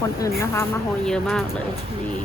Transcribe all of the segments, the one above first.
คนอื่นนะคะ มาโหเยอะมากเลยนี่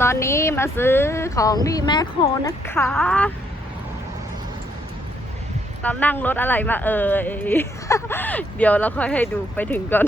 ตอนนี้มาซื้อของที่แม่โคนะคะเรานั่งรถอะไรมาเอ่ย เดี๋ยวเราค่อยให้ดูไปถึงก่อน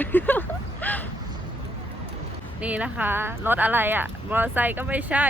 นี่นะคะ รถอะไรอะ่ะ มอเตอร์ไซค์ก็ไม่ใช่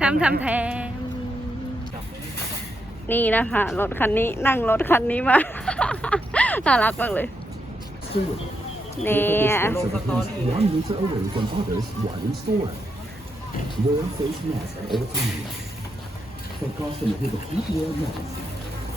ทมแทมแทม นี่นะคะรถคันนี้นั่งรถคันนี้มา น่ารักมากเลย Store. เนี่ย Sponsor one liter away from others while in store. Wear face mask at all times. For customer who does not wear mask,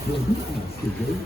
will be asked to wait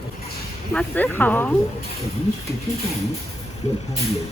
มาซื้อของ at least 50 times when handling.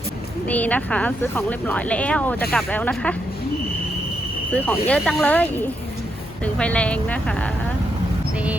นี่นะคะ ซื้อของเรียบร้อยแล้วจะกลับแล้วนะคะ ซื้อของเยอะจังเลย ถึงไฟแรงนะคะ นี่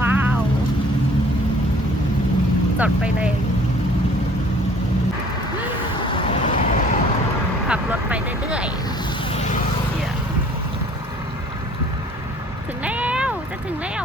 ว้าว จดไฟแรงขับรถไปเรื่อยๆถึงแล้ว จะถึงแล้ว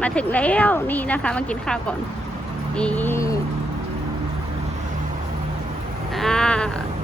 มาถึงแล้ว นี่นะคะ มากินข้าวก่อน นี่อ่า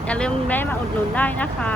อย่าลืมแวะมาอุดหนุนได้นะคะ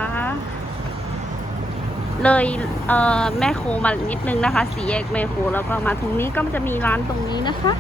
เลยเอ่อแม่โคมานิดนึงนะคะ สีแยกแม่โคแล้วก็มาตรงนี้ก็จะมีร้านตรงนี้นะคะ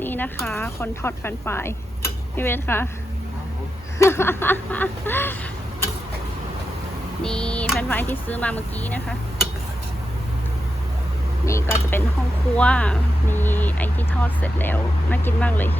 นี่นะคะ คนทอดแฟนฟรายพี่เวทคะนี่แฟนฟรายที่ซื้อมาเมื่อกี้นะคะ นี่ก็จะเป็นห้องครัวมีไอที่ทอดเสร็จแล้วน่ากินมากเลย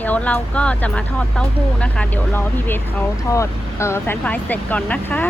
ดี๋ยวเราก็จะมาทอดเต้าหู้นะคะ เดี๋ยวรอพี่เบสเขาทอดเอ่อแฟรนช์ฟรายเสร็จก่อนนะคะ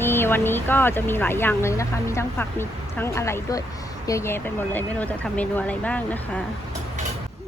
นี่วันนี้ก็จะมีหลายอย่างเลยนะคะ มีทั้งผักมีทั้งอะไรด้วยเยอะแยะไปหมดเลย ไม่รู้จะทำเมนูอะไรบ้างนะคะ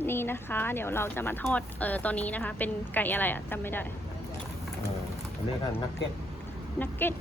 นี่นะคะ เดี๋ยวเราจะมาทอดเออตัวนี้นะคะ เป็นไก่อะไรอะจำไม่ได้เอ่อเรียกกันนักเก็ตนักเก็ต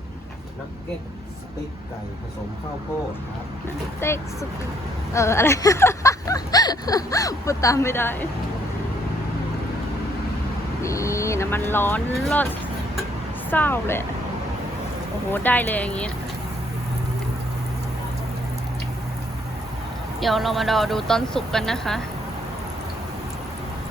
นักเก็ตสติ๊กไก่ผสมข้าวโพดครับเต็กสุกเอออะไร พูดตามไม่ได้ นี่น้ำมันร้อนรอดเศร้าเลย โอ้โห ได้เลยอย่างเงี้ย เดี๋ยวเรามารอดูตอนสุกกันนะคะ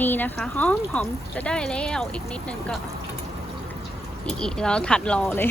นี่นะคะหอมหอมจะได้แล้วอีกนิดนึงก็นี่เราถัดรอเลย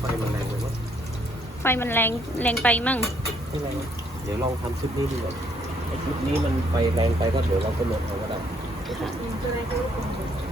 ไฟมันแรงไปมั้ ฟมันแรงแรงไปมั่งไม่แรงเดี๋ยวลองทำชุดนี้ดูก่อนไอ้ชุดนี้มันไฟแรงไปก็เดี๋ยวเราก็ลดเอาก็ได้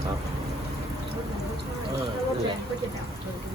ครับเออนั่นแหละ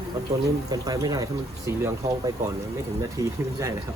เพราะตัวนี้มันเป็นไปไม่ได้ถ้ามันสีเหลืองทองไปก่อนเนี่ยไม่ถึงนาทีที่ไม่ใช่แล้ว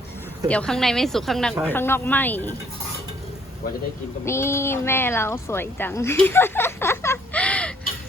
เดี๋ยวข้างในไม่สุกข้างนอกใช่ ข้างนอกไหมกว่าจะได้กินก็ไม่นี่แม่เราสวยจัง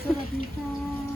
สวัสดีค่ะ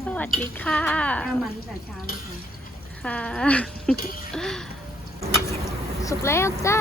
สวัสดีค่ะ ข้าวมันตั้งแต่เช้าเลย ค่ะค่ะ สุกแล้วจ้า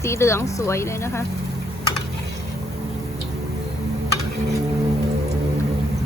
สีเหลืองสวยเลยนะคะ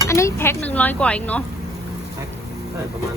อันนี้แพ็คหนึ่งร้อยกว่าเองเนาะใช่ประมาณ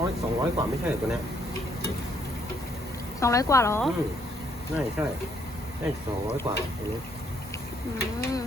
ร้อยสองร้อยกว่าไม่ใช่เหรอตัวเนี้ยสองร้อยกว่าเหรออืมใช่ใช่ใช่สองร้อยกว่าตัวนี้อืม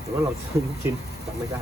หรือว่าเราซื้อชิ้นจำไม่ได้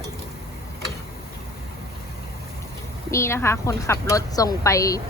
นี่นะคะ คนขับรถส่งไป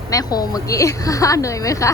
แม่โคเมื่อกี้ เหนื่อยไหมคะ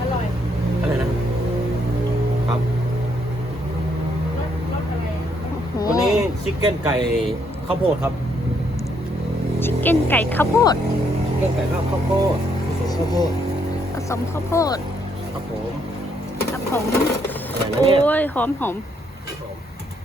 อร่อยอะไรนะครับรสรสอะไรโอ้โหวันนี้ชิคเก้นไก่ข้าวโพดครับ ชิคเก้นไก่ข้าวโพดชิคเก้นไก่ข้าวข้าวโพดผสมข้าวโพดผสมข้าวโพด ครับผมครับผมอะไรนะโอ้เนี่ยยหอมหอมผม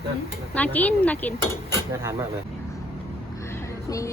น่าน่ากินน่ากิน น่าทานมากเลยนี่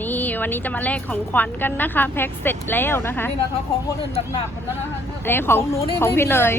นี่วันนี้จะมาแลกของขวัญกันนะคะ แพ็คเสร็จแล้วนะคะนี่นะคะของคนอื่นหนักๆคนนั้นนะคะอันนี้ของหนูนี่ของพี่เนย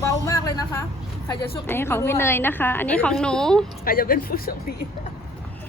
เบามากเลยนะคะ ใครจะโชคอันนี้ของพี่เนยนะคะ อันนี้ของหนูใครจะเป็นผู้โชคดี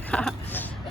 ค่ะ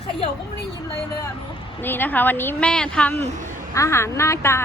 เขย่าก็ไม่ได้ยินอะไรเลยอะหนูนี่นะคะ วันนี้แม่ทำอาหารหน้าตา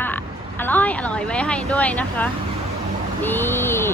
อร่อยอร่อยไว้ให้ด้วยนะคะ นี่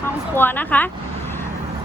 ห้องครัวนะคะ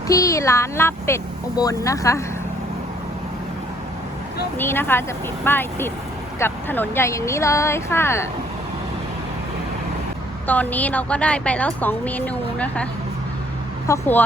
ที่ร้านลาบเป็ดอุบลนะคะ นี่นะคะจะปิดป้ายติดกับถนนใหญ่อย่างนี้เลยค่ะ ตอนนี้เราก็ได้ไปแล้วสองเมนูนะคะพ่อครัว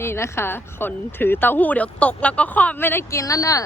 นี่นะคะ คนถือเต้าหู้เดี๋ยวตกแล้วก็ครอบไม่ได้กินแล้วน่ะ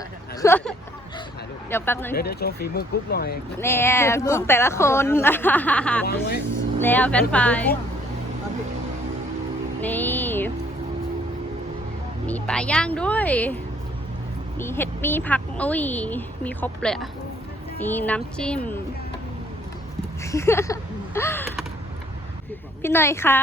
ถ่ายรูป เดี๋ยวแป๊บนึงเดี๋ยวเดี๋ยวโชว์ฝีมือกุ๊กหน่อยแน่กุ๊กแต่ละคนวางไว้แน่แฟนไฟล์นี่ มีปลาย่างด้วย มีเห็ดมีผักอุ้ย มีครบเลยอะมีน้ำจิ้ม พี่เนยคะ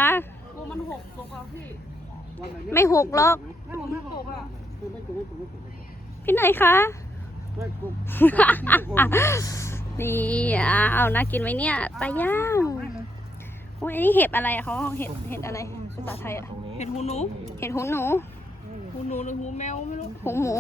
กลัวมันหกตกอะพี่ไม่หกหรอก ไม่ผมไม่ตกอะพี่เนยคะ นี่อ้าวน่ากินไหมเนี่ยปลาย่างโอ้ยอันนี้เห็ดอะไรอะเขาเห็ดเห็ดอะไรภาษาไทยอะเห็นหูหนู เห็ดหูหนู หูหนูหรือหูแมวไม่รู้หูหมู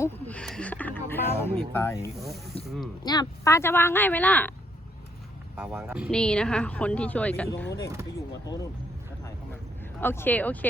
มีปลาอีกอืมเนี่ยปลาจะวางง่ายไหมล่ะปลาวางครับนี่นะคะ คนที่ช่วยกันตรงนู้นเองไปอยู่หัวโต๊ะนู่นก็ถ่ายเข้ามาโอเคโอเค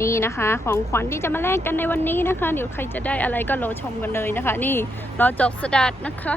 นี่นะคะ ของขวัญที่จะมาแลกกันในวันนี้นะคะ เดี๋ยวใครจะได้อะไรก็รอชมกันเลยนะคะ นี่รอจบสดัดนะคะ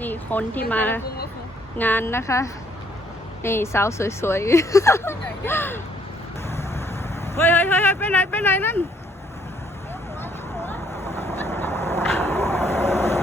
นี่คนที่มางาคืองานนะคะ นี่สาวสวยๆเฮ้ยเฮ้ยเฮ้ยไปไหนไปไหนนั่น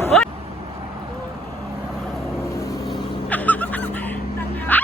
เฮ้ยอ้า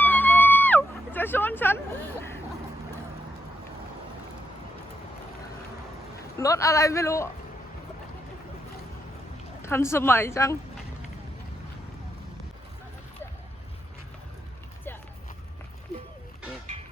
วจะชนฉัน รถอะ ไรไม่รู้ ทันสมัยจัง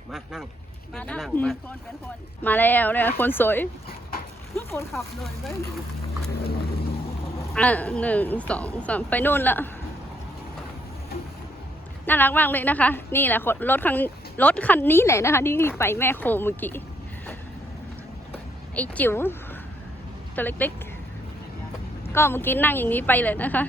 มา นั่ง มาเดี๋ยวนั่นั่งงมาคนเป็นคนมาแล้วเนี่ยคนสวยทุกคนขับเลยไหมอะหนึ่งสองสามไปนู่นละน่ารักมากเลยนะคะ นี่แหละคนรถคันรถคันนี้แหละนะคะ ที่ไปแม่โคเมื่อกี้ ไอจิ๋ว ตัวเล็กๆ ก็เมื่อกี้นั่งอย่างนี้ไปเลยนะคะ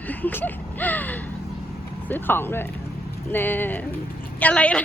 ซื้อของด้วยแน่อะไรอะไร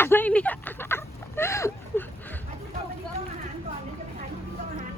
อะไรเนี่ย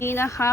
นี่นะคะ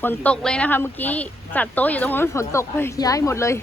ฝนตกเลยนะคะ เมื่อกี้จัดโต๊ะอยู่ตรงนั้นฝนตกไปย้ายหมดเลย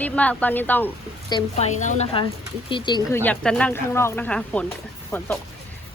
รีบมากตอนนี้ต้องเต็มไฟแล้วนะคะที่จริงคืออยากจะนั่งข้างนอกนะคะ ฝนฝนตก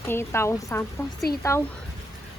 นี่เตาสามเตาสี่เตา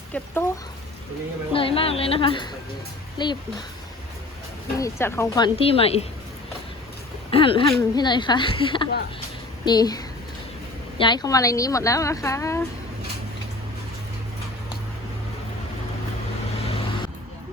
เก็บโต๊ะ เหนื่อยมากเลยนะคะ รีบนี่จัดของขวัญที่ใหม่พี่เนยคะนี่ ย้ายเข้ามาในนี้หมดแล้วนะคะ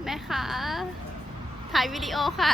แม่คะถ่ายวิดีโอค่ะ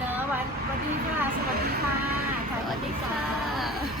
เด้อวันสวัสดีค่ะ สวัสดีค่ะสวัสดีค่ะ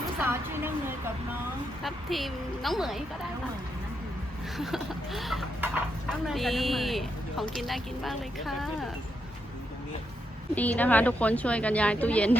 ลูกสาวชื่อน้องเนยกับน้องครับทีมน้องเหมยก็ได้น้องเหค่ะมย นี่ของกินน่ากินมากเลยค่ะ นี่นะคะ ทุกคนช่วยกันย้ายตู้เย็น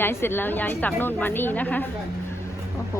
ย้ายเสร็จแล้วย้ายจากโน่นมานี่นะคะ โอ้โห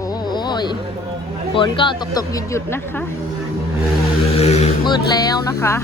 ฝนก็ตกตกหยุดหยุดนะคะ มืดแล้วนะคะ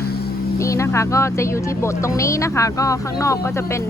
นี่นะคะก็จะอยู่ที่โบสถ์ตรงนี้นะคะ ก็ข้างนอกก็จะเป็น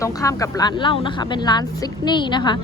ตรงข้ามกับร้านเหล้านะคะ เป็นร้านซิกนี่นะคะ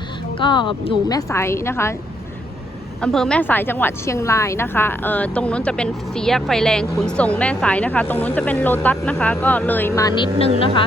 ก็อยู่แม่สายนะคะ อำเภอแม่สายจังหวัดเชียงรายนะคะเอ่อตรงนู้นจะเป็นสีแยกไฟแรงขนส่งแม่สายนะคะ ตรงนู้นจะเป็นโลตัสนะคะ ก็เลยมานิดนึงนะคะ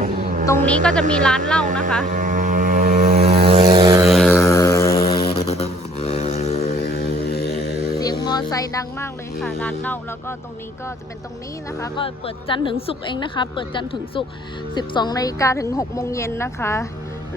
ตรงนี้ก็จะมีร้านเหล้านะคะเสียงมอไซค์ดังมากเลยค่ะร้านเหล้าแล้วก็ตรงนี้ก็จะเป็นตรงนี้นะคะ ก็เปิดจันทร์ถึงศุกร์เองนะคะ เปิดจันทร์ถึงศุกร์12นาฬิกาถึง6โมงเย็นนะคะ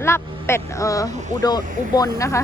รับเป็ดเอ่ออุดอุบลนะคะ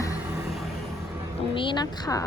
ตรงนี้นะคะ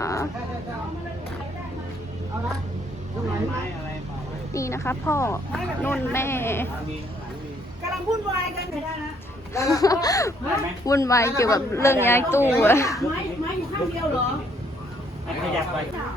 นี่นะคะพ่อนุ่นแม่กำลังพูดวายกันไม่ได้นะวุ่นวายเกี่ยวกับเรื่องย้ายตู้อะไม้ไม้อยู่ข้างเดียวเหรอ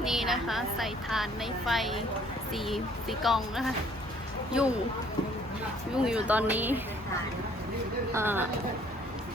นี่นะคะ ใส่ฐานในไฟสีสีกองนะคะ ยุ่ง ยุ่งอยู่ตอนนี้อ่า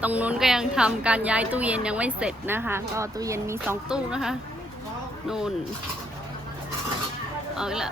ตรงนู้นก็ยังทำการย้ายตู้เย็นยังไม่เสร็จนะคะ ก็ตู้เย็นมีสองตู้นะคะนู่นเอาละ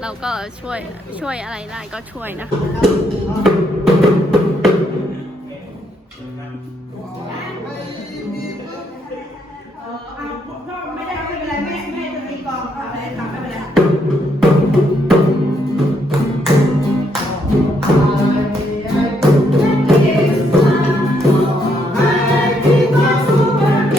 เราก็ช่วยช่วยอะไรได้ก็ช่วยนะคะ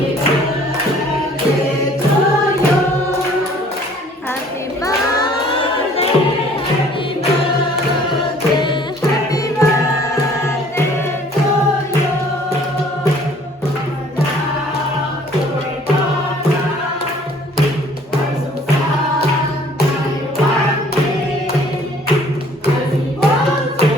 দিয়েছি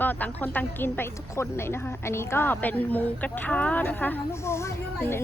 ก็ต่างคนต่างกินไปทุกคนเลยนะคะ อันนี้ก็เป็นหมูกระทะนะคะ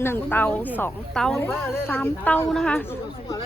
หนึ่งเตาสองเตาสามเตานะคะ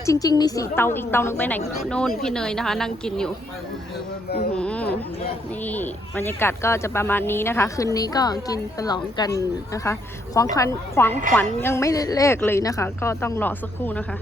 จริง ๆ มีสี่เตาอีกเตาหนึ่งไปไหนโน่นพี่เนยนะคะ นั่งกินอยู่อนี่บรรยากาศก็จะประมาณนี้นะคะ คืนนี้ก็กินฉลองกันนะคะควางคันควางขวัญยังไม่ได้เลขเลยนะคะ ก็ต้องรอสักครู่นะคะ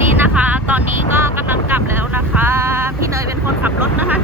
นี่นะคะ ตอนนี้ก็กำลังกลับแล้วนะคะ พี่เนยเป็นคนขับรถนะคะ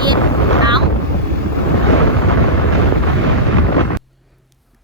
เย็นหนาว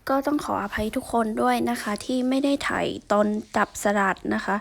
ก็ ต้องขออภัยทุกคนด้วยนะคะ ที่ไม่ได้ถ่ายตอนจับสลัดนะคะ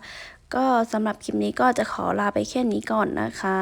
ก็สำหรับคลิปนี้ก็จะขอลาไปแค่นี้ก่อนนะคะ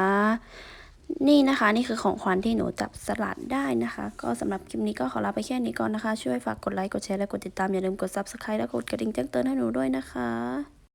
นี่นะคะนี่คือของขวัญที่หนูจับสลัดได้นะคะ ก็สำหรับคลิปนี้ก็ขอลาไปแค่นี้ก่อนนะคะ ช่วยฝากกดไลค์กดแชร์และกดติดตามอย่าลืมกด subscribe และกดกระดิ่งแจ้งเตือนให้หนูด้วยนะคะ